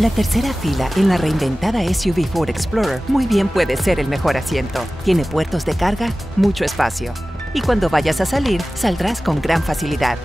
La tercera fila en la reinventada SUV Ford Explorer muy bien puede ser el mejor asiento. Tiene puertos de carga, mucho espacio. Y cuando vayas a salir, saldrás con gran facilidad.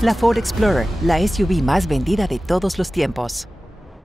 La Ford Explorer, la SUV más vendida de todos los tiempos.